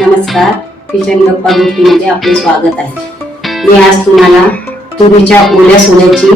नमस्कार. किचन गप्पा गोष्टीमध्ये आपले स्वागत आहे. मी आज तुम्हाला तुरीच्या ओल्या सोन्याची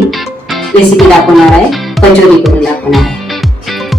रेसिपी दाखवणार आहे. कचोरी करून दाखवणार आहे.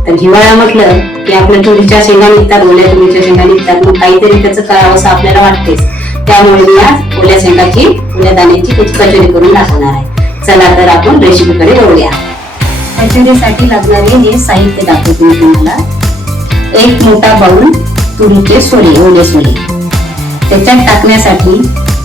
तर हिवाळा म्हटलं की आपल्या तुरीच्या शेंगा निघतात ओल्या तुरीच्या शेंगा निघतात. मग काहीतरी त्याचं करावं असं आपल्याला वाटतेच. त्यामुळे मी आज ओल्या शेंगाची ओल्या दाण्याची कचोरी करून दाखवणार आहे. चला तर आपण रेसिपीकडे वळूया. कचोरीसाठी लागणारे हे साहित्य दाखवते मी तुम्हाला. एक मोठा बाउल तुरीचे सोले ओले सोले त्याच्यात टाकण्यासाठी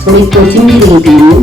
थोडी कोथिंबीर घेतली मी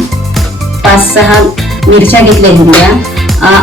पाच सहा मिरच्या घेतल्या हिरव्या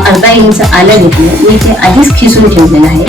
अर्धा इंच आलं घेतलं. मी ते आधीच खिसून ठेवलेलं आहे.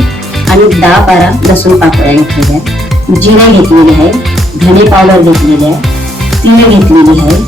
आणि दहा बारा लसूण पाकळ्या घेतलेल्या जिरे घेतलेले आहे धने पावडर घेतलेली आहे. तीळ घेतलेली आहे.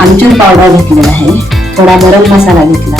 आमचूर पावडर घेतलेला आहे. थोडा गरम मसाला घेतला.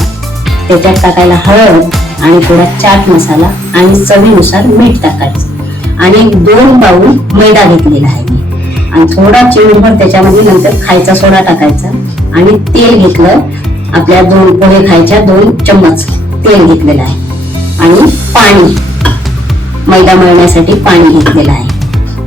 त्याच्यात टाकायला हळद आणि थोडा चाट मसाला आणि चवीनुसार मीठ टाकायचं. आणि दोन बाऊल मैदा घेतलेला आहे मी. आणि थोडा चिमूटभर त्याच्यामध्ये नंतर खायचा सोडा टाकायचा. आणि तेल घेतलं आपल्या दोन पोहे खायच्या दोन चम्मच तेल घेतलेलं आहे. आणि पाणी मैदा मळण्यासाठी पाणी घेतलेलं आहे.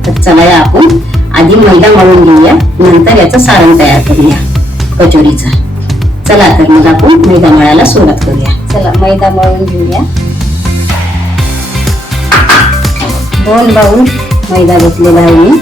तर चला या आपण आधी मैदा मळून घेऊया नंतर याचं सारण तयार करूया कचोरीचा. चला तर मग आपण मैदा मळायला सुरुवात करूया. चला मैदा मळून घेऊया. दोन बाऊल मैदा घेतलेला आहे मी.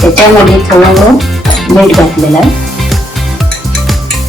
त्याच्यामध्ये थोडं मीठ घातलेलं आहे.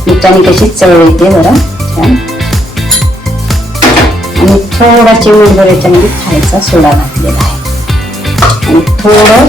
मिठाने कशी चव येते जरा छान. आणि थोडा चिमूटभर याच्यामध्ये खायचा सोडा घातलेला आहे. आणि थोडं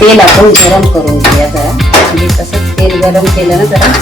तेल आपण गरम करून घेऊया जरा. म्हणजे कसं तेल गरम केलं ना जरा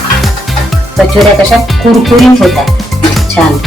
कचोऱ्या कशा कुरकुरीत होतात. छान.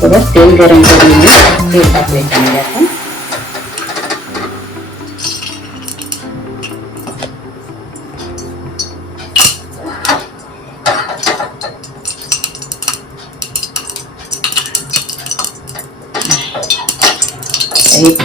थोडं तेल गरम करून घेऊ तेल टाकू याच्यामध्ये आपण.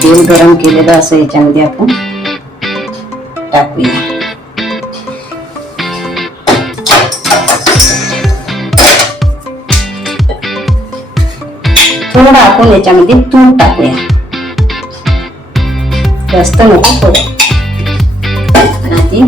तेल गरम केलेलं असं याच्यामध्ये आपण टाकूया. थोडं आपण याच्यामध्ये तूप टाकूया. जास्त नको थोडं आणि आधी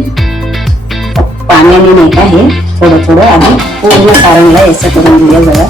पाण्याने नाही का हे थोडं थोडं आधी पूर्ण कारणला याचं करून दिलं जरा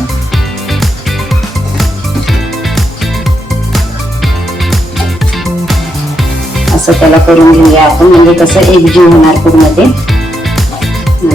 असं त्याला करून घेऊया आपण. म्हणजे कसं एकजीव होणार पूर्ण ते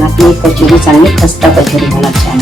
आपली कचोरी चांगली खस्ता कचोरी होणार म्हणजे छान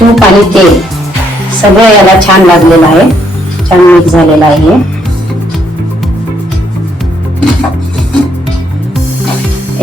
तूप आणि तेल सगळं याला छान लागलेलं आहे. छान मिक्स झालेलं आहे.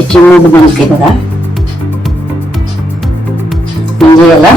याची मूठ बनते बघा. म्हणजे याला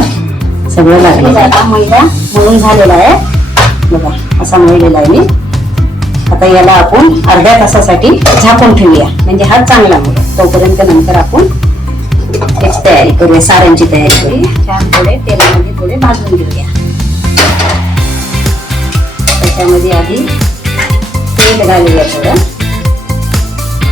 सगळं लागलेलं आहे. मैदा मळून झालेला आहे. बघा असा मळलेला आहे मी. आता याला आपण अर्ध्या तासासाठी झाकून ठेवूया. म्हणजे हा चांगला मुलं. तोपर्यंत नंतर आपण त्याची तयारी करूया साऱ्यांची तयारी करूया. छान थोडे तेलामध्ये थोडे भाजून घेऊया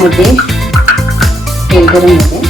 त्यामध्ये तेल गरम होते.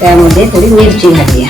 त्यामध्ये थोडी मिरची घालूया.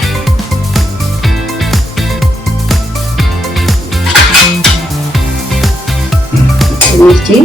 मिरची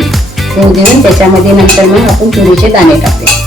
होऊ देऊन त्याच्यामध्ये नंतर मग आपण तुरीचे दाणे टाकूया.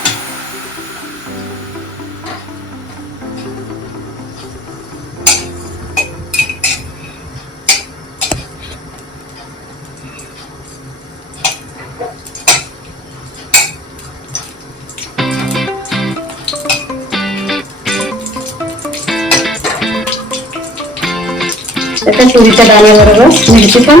त्याच्या तुरीच्या दाण्याबरोबर मिरची पण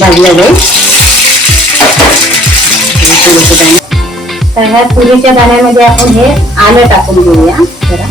भाजल्या जाईल तर ह्या तुरीच्या दाण्यामध्ये आपण हे आलं टाकून घेऊया जरा.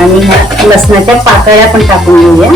आणि ह्या लसणाच्या पाकळ्या पण टाकून घेऊया.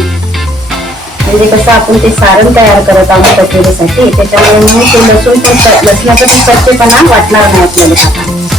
म्हणजे कसं आपण ते सारण तयार करत आहोत कचोरीसाठी त्याच्यामुळे मग ते लसूण पण लसणाचा पण कच्चेपणा वाटणार नाही आपल्याला.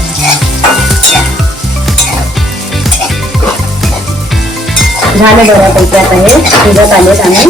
झाले बऱ्यापैकी आता हे शिजत आलेत आणि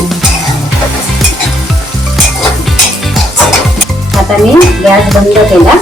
आता मी गॅस बंद केला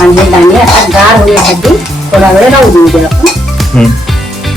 आणि हे दाणे आता गार होण्यासाठी थोडा वेळ राहू देऊ दे आपण.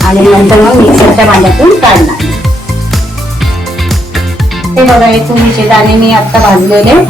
आणि नंतर मग मिक्सरच्या भांड्यातून काढणार. ते बघा हे तुरीचे दाणे मी आता भाजलेले.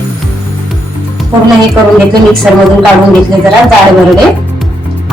पूर्ण हे करून घेतले मिक्सर मधून काढून घेतले जरा जाड भरडे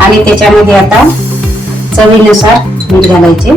आणि त्याच्यामध्ये आता चवीनुसार मीठ घालायचे.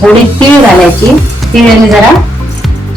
थोडी तीळ घालायची. तिळाने जरा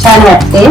छान वाटते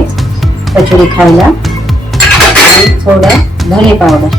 कचोरी खायला. आणि थोडं धने पावडर.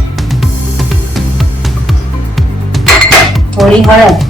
थोडी हळद.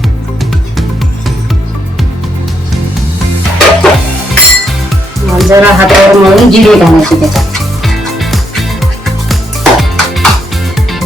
जरा हातावर म्हणून जिरे घालायचे त्याच्यात.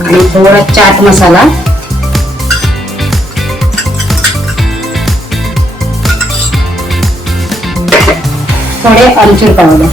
आणि थोडा चाट मसाला. थोडे आमचूर पावडर.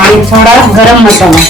आणि थोडा गरम मसाला.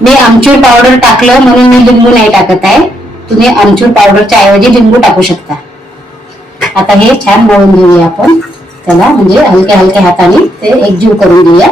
मी आमचूर पावडर टाकलं म्हणून मी लिंबू नाही टाकत आहे. तुम्ही आमचूर पावडरच्या ऐवजी लिंबू टाकू शकता. आता हे छान मळून घेऊया आपण. त्याला म्हणजे हलक्या हलक्या हाताने ते एकजीव करून घेऊया.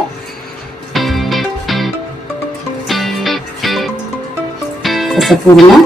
असं पूर्ण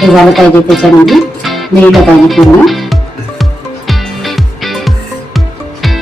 हे झालं पाहिजे त्याच्यामध्ये. मिळलं पाहिजे पूर्ण.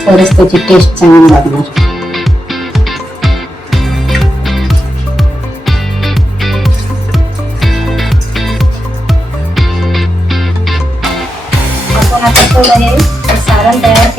तरच त्याची टेस्ट चांगली लागणार. आपण आता थोडं हे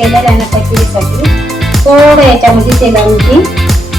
केलेलं आहे ना कचोरीसाठी थोडं याच्यामध्ये तेलामध्ये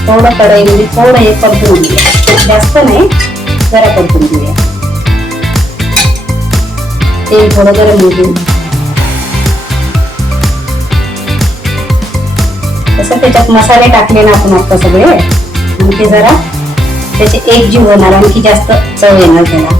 थोडं कढईमध्ये थोडं हे परतून घेऊया. जास्त नाही जरा परतून घेऊया. तेल थोडं गरम होऊ तसं त्याच्यात मसाले टाकले ना आपण आता सगळे आणि ते जरा त्याचे एक जीव होणार आणखी जास्त चव येणार त्याला.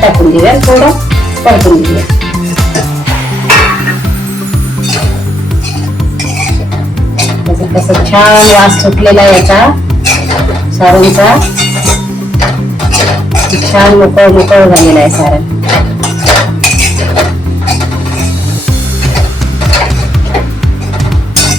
टाकून देऊया थोडं परतून घेऊया. असं छान वास सुटलेला आहे याचा. सारणचा छान मोकळ मोकळ झालेला आहे सारण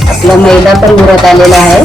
आपला मैदा पण उरत आलेला आहे.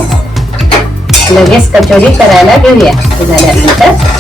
लगेच कचोरी करायला घेऊया. झाल्यानंतर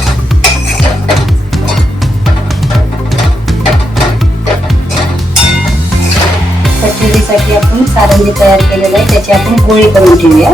आपण सारण म्हणजे तयार केलेलं आहे. त्याची आपण गोळी करून ठेवूया.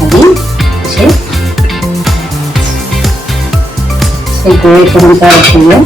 आणि असे गोळी करून तयार ठेवूया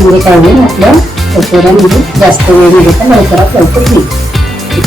म्हणजे काय होईल आपलं जास्त वेळ नाही घेता लवकरात लवकर होईल.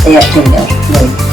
तयार ठेवल्यावर गोळी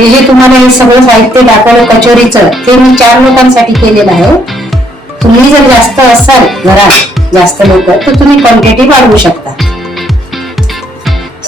मी जे तुम्हाला हे सगळं साहित्य दाखवलं कचोरीचं ते मी चार लोकांसाठी केलेलं आहे. तुम्ही जर जास्त असाल घरात जास्त लोक तर तुम्ही क्वांटिटी वाढवू शकता.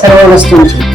सर्व वस्तूंची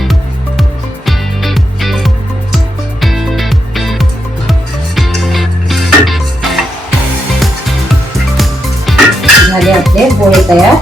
झाले आपले गोळे तयार.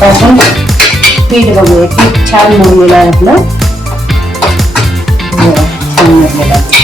आता आता आपण पीठ बघूया पीठ छान मळलेलं आहे आपलं. बघा, छान मळलेलं आहे.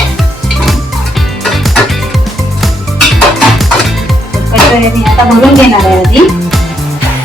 कचोरी आता भरून घेणार आहे आधी.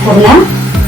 पूर्ण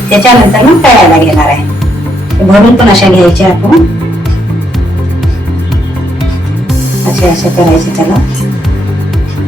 त्याच्यानंतर मग तळायला घेणार आहे. भरून पण अशा घ्यायच्या आपण. अशा अशा करायचे त्याला.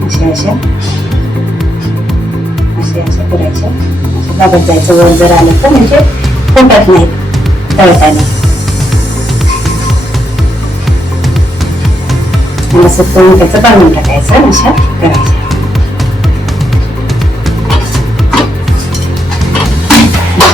अशा अशा. असे असं करायचं. असं बघत जायचं वर जर आलं तर म्हणजे फुटत नाही तळताना आणि असं करून त्याचं बांधून टाकायचं अशा करायचं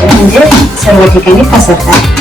म्हणजे सर्व ठिकाणी पसरतात.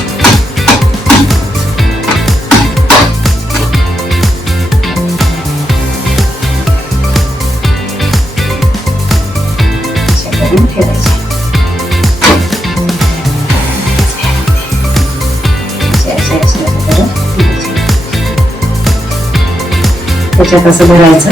त्याच्यात असं भरायचं?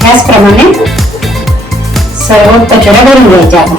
त्याचप्रमाणे सर्व कचरा भरून घ्यायच्या आपण.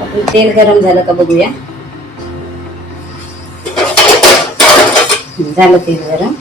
आपलं तेल गरम झालं का बघूया. झालं तेल गरम.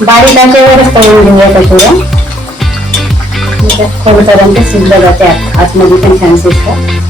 बारीक आचेवरच तळून घेऊया कचोऱ्या खोलपर्यंत थोडंपर्यंत शिजलं जाते आतमध्ये पण छान शिजतं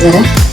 जरा.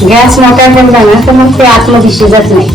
गॅस मोठा ठेवला ना तर मग ते आतमध्ये शिजत नाही.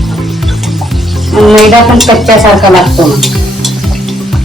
मैदा पण कच्च्यासारखा लागतो मग.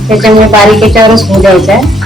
त्याच्यामुळे बारीक याच्यावरच होऊ द्यायचा आहे.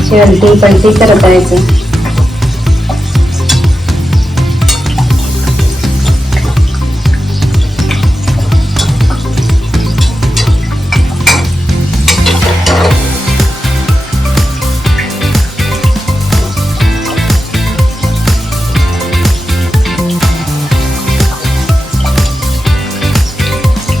शेवटी पलटी करत राहायचं.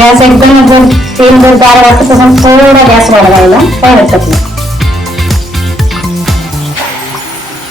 गॅस एकदम जर तेल जर गार वाटत थोडा गॅस वाढवायला काय हरकत नाही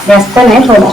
जास्त नाही थोडा.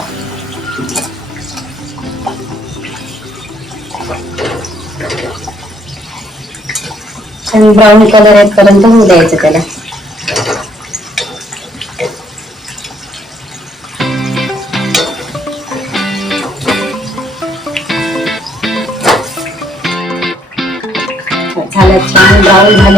आणि ब्राऊन कलर येतपर्यंत होऊ द्यायचं त्याला.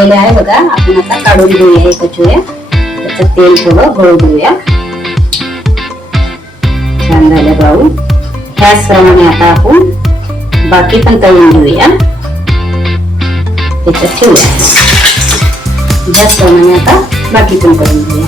झालेले आहे बघा. आपण आता काढून घेऊया हे कचोऱ्या त्याचं तेल थोडं गळू देऊया छान झालं ब्राऊन त्याचप्रमाणे आता आपण बाकी पण तळून घेऊया. त्याच्यात ठेवूया. त्याचप्रमाणे आता बाकी पण तळून घेऊया.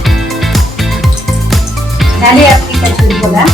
झाली आपली कचोरी बघा.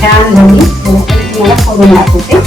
छान झाली. तुम्हाला फोडून दाखवते.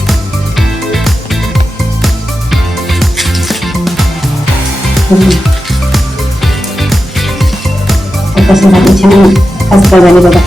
कसं झालं छान खस्ता झाली बघा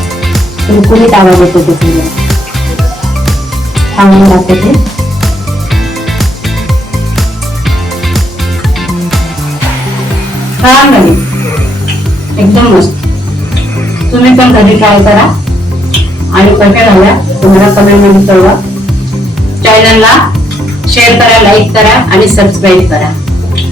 कुरकुरीत आवाज येतो तिथे थांबून दाखवते छान झाली एकदम मस्त तुम्ही पण घरी ट्राय करा आणि कशा झाल्या तुम्हाला कमेंटमध्ये कळवा चॅनलला शेअर करा लाईक करा आणि सबस्क्राईब करा.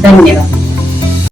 धन्यवाद.